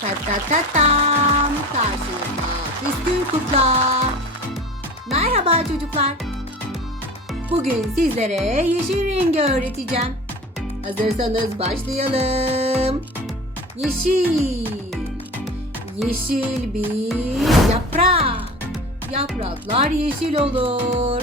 Ta ta ta tam. Karşınızda Püskül Kukla. Merhaba çocuklar. Bugün sizlere yeşil rengi öğreteceğim. Hazırsanız başlayalım. Yeşil. Yeşil bir yaprak. Yapraklar yeşil olur.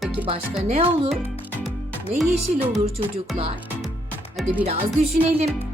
Peki başka ne olur? Ne yeşil olur çocuklar? Hadi biraz düşünelim.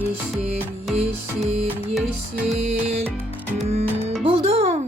Yeşil, yeşil, yeşil. Hmm, buldum.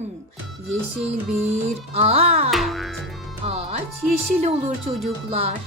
Yeşil bir ağaç. Ağaç yeşil olur çocuklar.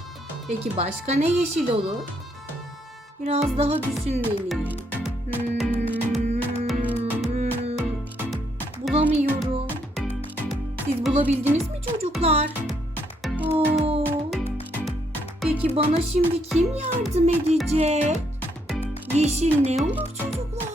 Peki başka ne yeşil olur? Biraz daha düşünmeliyim. Hmm, bulamıyorum. Siz bulabildiniz mi çocuklar? Oo. Peki bana şimdi kim yardım edecek? Yeşil ne olur çocuklar?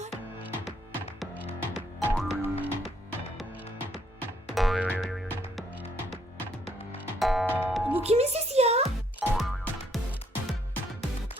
Bu kimin sesi ya?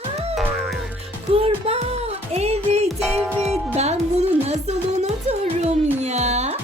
Aa, kurbağa. Evet evet ben bunu nasıl unuturum ya?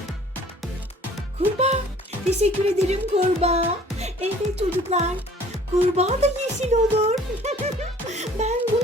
Kurbağa. Teşekkür ederim kurbağa. Evet çocuklar. Kurbağa da yeşil olur. ben bunu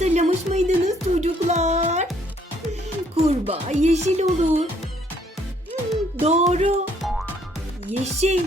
hatırlamış mıydınız çocuklar? Kurbağa yeşil olur. Doğru. Yeşil.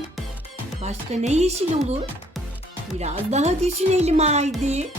Başka ne yeşil olur? Biraz daha düşünelim haydi.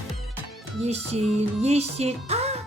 Yeşil, yeşil. Aa,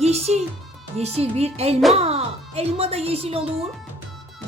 yeşil. Yeşil bir elma. Elma da yeşil olur.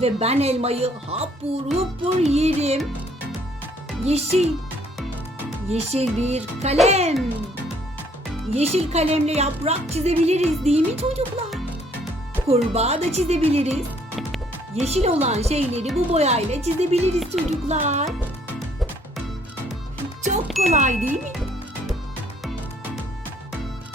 Ve ben elmayı hapur hupur yerim. Yeşil. Yeşil bir kalem. Yeşil kalemle yaprak çizebiliriz değil mi çocuklar? Kurbağa da çizebiliriz. Yeşil olan şeyleri bu boyayla çizebiliriz çocuklar. Çok kolay değil mi?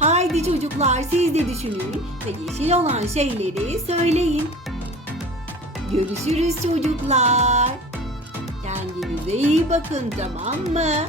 Haydi çocuklar siz de düşünün ve yeşil olan şeyleri söyleyin. Görüşürüz çocuklar. Kendinize iyi bakın tamam mı?